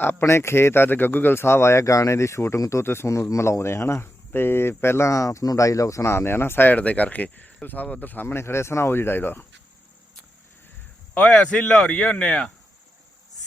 ਆਪਣੇ ਖੇਤ ਅੱਜ ਗੱਗੂ ਗਿੱਲ ਸਾਹਿਬ ਆਇਆ ਗਾਣੇ ਦੀ ਸ਼ੂਟਿੰਗ ਤੋਂ ਤੇ ਤੁਹਾਨੂੰ ਮਿਲਾਉਂਦੇ ਹਨਾ? ਤੇ ਪਹਿਲਾਂ ਤੁਹਾਨੂੰ ਡਾਇਲੌਗ ਸੁਣਾਉਂਦੇ ਆ ਨਾ ਸਾਈਡ ਤੇ ਕਰਕੇ। ਸਾਹਿਬ ਉਧਰ ਸਾਹਮਣੇ ਖੜੇ ਸੁਣਾਓ ਜੀ ਡਾਇਲੌਗ ਓਏ ਅਸੀਂ ਲਾਹੌਰੀ ਹੁੰਨੇ ਆ।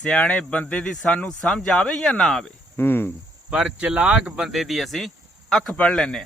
ਸਿਆਣੇ ਬੰਦੇ ਦੀ ਸਾਨੂੰ ਸਮਝ ਆਵੇ ਜਾਂ ਨਾ ਆਵੇ? ਹੂੰ। ਪਰ ਚਲਾਕ ਬੰਦੇ ਦੀ ਅਸੀਂ ਅੱਖ ਪੜ ਲੈਨੇ ਆ।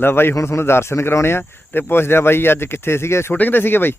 ਲੈ ਬਾਈ ਹੁਣ ਤੁਹਾਨੂੰ ਦਰਸ਼ਨ ਕਰਾਉਣੇ ਆ ਤੇ ਪੁੱਛਦੇ ਆ ਬਾਈ ਅੱਜ ਕਿੱਥੇ ਸੀਗੇ? ਸ਼ੂਟਿੰਗ ਤੇ ਸੀਗੇ ਬਾਈ?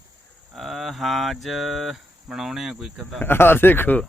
ਹਾਂ ਅੱਜ ਬਣਾਉਣੇ ਆ ਕੋਈ ਕਦਾ ਆ ਦੇਖੋ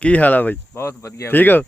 ਕੀ ਹਾਲ ਆ ਬਾਈ? ਬਹੁਤ ਵਧੀਆ ਠੀਕ ਹੋ?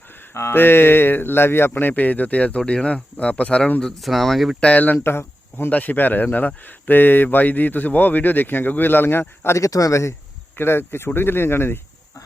ਤੇ ਲੈ ਵੀ ਆਪਣੇ ਪੇਜ ਦੇ ਉੱਤੇ ਅੱਜ ਤੁਹਾਡੀ ਹਨਾ? ਆਪਾਂ ਸਾਰਿਆਂ ਨੂੰ ਦ- ਸੁਣਾਵਾਂਗੇ ਵੀ ਟੈਲੈਂਟ ਹੁੰਦਾ ਛਿਪਿਆ ਰਹਿ ਜਾਂਦਾ ਨਾ ਤੇ ਬਾਈ ਦੀ ਤੁਸੀਂ ਬਹੁਤ ਵੀਡੀਓ ਦੇਖੀਆਂ ਗਿੱਲ ਵਾਲੀਆਂ ਅੱਜ ਕਿੱਥੋਂ ਆ ਵੈਸੇ? ਕਿਹੜਾ ਕਿ ਸ਼ੂਟਿੰਗ ਚੱਲੀ ਗਾਣੇ ਦੀ?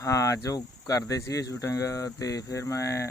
ਹਾਂ ਜੋ ਕਰਦੇ ਸੀ ਸ਼ੂਟਿੰਗ ਤੇ ਫਿਰ ਮੈਂ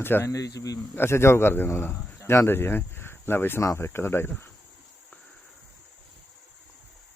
ਅੱਛਾ। ਫੈਨਰੀ ਚ ਵੀ ਅੱਛਾ ਜੋਬ ਕਰਦੇ ਉਹਨਾਂ ਨਾਲ ਜਾਂਦੇ ਸੀ ਹੈ? ਲੈ ਬਈ ਸੁਣਾ ਫਿਰ ਇੱਕ ਤਾਂ ਡਾਇਲੌਗ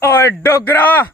ਓਏ ਡੋਗਰਾ!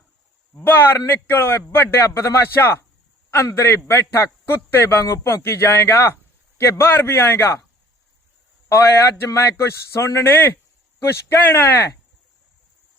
ਬਾਹਰ ਨਿਕਲ ਓਏ ਵੱਡਿਆ ਬਦਮਾਸ਼ਾ। ਅੰਦਰ ਹੀ ਬੈਠਾ ਕੁੱਤੇ ਵਾਂਗੂ ਭੌਂਕੀ ਜਾਏਗਾ ਕਿ ਬਾਹਰ ਵੀ ਆਏਗਾ। ਓਏ ਅੱਜ ਮੈਂ ਕੁਝ ਸੁਣਨੀ ਕੁਝ ਕਹਿਣਾ ਹੈ।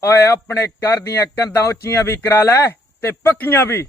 ਓਏ ਆਪਣੇ ਘਰ ਦੀਆਂ ਕੰਧਾਂ ਉੱਚੀਆਂ ਵੀ ਕਰਾ ਲੈ ਤੇ ਪੱਕੀਆਂ ਵੀ।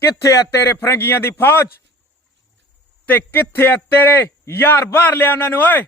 ਕਿੱਥੇ ਆ ਤੇਰੇ ਫਰੰਗੀਆਂ ਦੀ ਫੌਜ? ਤੇ ਕਿੱਥੇ ਆ ਤੇਰੇ ਯਾਰ ਬਾਹਰ ਲਿਆ ਉਹਨਾਂ ਨੂੰ ਓਏ?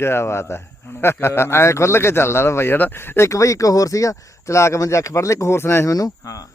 ਕੀ ਬਾਤ ਹੈ। ਹੁਣ ਐ ਖੁੱਲ ਕੇ ਚੱਲਦਾ ਨਾ ਬਾਈ ਹਨਾ। ਇੱਕ ਬਈ ਇੱਕ ਹੋਰ ਸੀਗਾ ਚਲਾ ਕੇ ਮੰਜੇ ਅੱਖ ਫੜ ਲੈ ਇੱਕ ਹੋਰ ਸੁਣਾਇਆ ਸੀ ਮੈਨੂੰ। ਹਾਂ।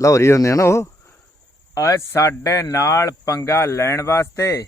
ਲਾਹੌਰੀ ਹੁੰਦੇ ਆ ਨਾ ਉਹ। ਓਏ ਸਾਡੇ ਨਾਲ ਪੰਗਾ ਲੈਣ ਵਾਸਤੇ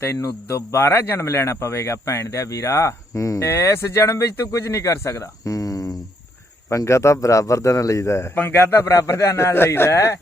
ਤੈਨੂੰ ਦੁਬਾਰਾ ਜਨਮ ਲੈਣਾ ਪਵੇਗਾ ਭੈਣ ਦੇ ਵੀਰਾ। ਇਸ ਜਨਮ ਵਿੱਚ ਤੂੰ ਕੁਝ ਨਹੀਂ ਕਰ ਸਕਦਾ। ਹੂੰ। ਪੰਗਾ ਤਾਂ ਬਰਾਬਰ ਦਾ ਨਾਲ ਲਈਦਾ ਹੈ। ਪੰਗਾ ਤਾਂ ਬਰਾਬਰ ਦਾ ਨਾਲ ਲਈਦਾ ਹੈ।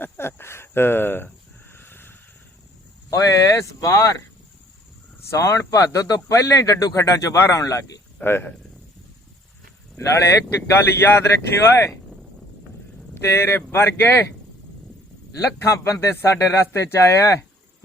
ਓਏ ਇਸ ਵਾਰ ਸੌਣ ਭਾਦੋ ਤੋਂ ਪਹਿਲਾਂ ਹੀ ਡੱਡੂ ਖੱਡਾਂ ਚੋਂ ਬਾਹਰ ਆਉਣ ਲੱਗੇ ਆਏ ਹਾਏ ਨਾਲੇ ਇੱਕ ਗੱਲ ਯਾਦ ਰੱਖੀ ਓਏ ਤੇਰੇ ਵਰਗੇ ਲੱਖਾਂ ਬੰਦੇ ਸਾਡੇ ਰਸਤੇ ਚ ਆਏ ਐ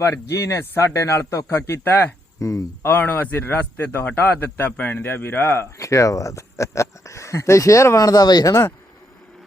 ਪਰ ਜਿਹਨੇ ਸਾਡੇ ਨਾਲ ਧੋਖਾ ਕੀਤਾ ਹੈ, ਹੂੰ। ਉਹਨੂੰ ਅਸੀਂ ਰਸਤੇ ਤੋਂ ਹਟਾ ਦਿੱਤਾ ਭੈਣ ਦੇ ਵੀਰਾ। ਕੀ ਬਾਤ ਹੈ। ਤੇ ਸ਼ੇਅਰ ਬਣਦਾ ਬਾਈ ਹਨਾ?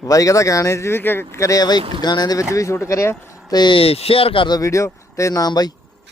ਬਾਈ ਕਹਿੰਦਾ ਗਾਣੇ 'ਚ ਵੀ ਕ- ਕਰਿਆ ਬਾਈ ਗਾਣਿਆਂ ਦੇ ਵਿੱਚ ਵੀ ਸ਼ੂਟ ਕਰਿਆ ਤੇ ਸ਼ੇਅਰ ਕਰ ਦਿਓ ਵੀਡੀਓ ਤੇ ਨਾਮ ਬਾਈ।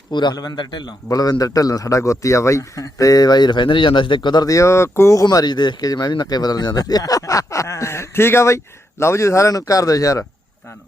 ਪੂਰਾ। ਬਲਵੰਦਰ ਢਿੱਲੋਂ। ਬਲਵਿੰਦਰ ਢਿੱਲੋਂ ਸਾਡਾ ਗੋਤੀ ਆ ਬਾਈ। ਤੇ ਬਾਈ ਰਿਫਾਈਨਰੀ ਜਾਂਦਾ ਸੀ ਤੇ ਕੁਦਰਤੀ ਉਹ ਕੂਕ ਮਾਰੀ ਦੇਖ ਕੇ ਜੀ ਮੈਂ ਵੀ ਨੱਕੇ ਬਦਲ ਜਾਂਦਾ ਸੀ। ਠੀਕ ਆ ਬਾਈ। ਲਓ ਜੀ ਸਾਰਿਆਂ ਨੂੰ ਕਰ ਦਿਓ ਸ਼ੇਅਰ ਧੰਨਵਾਦ।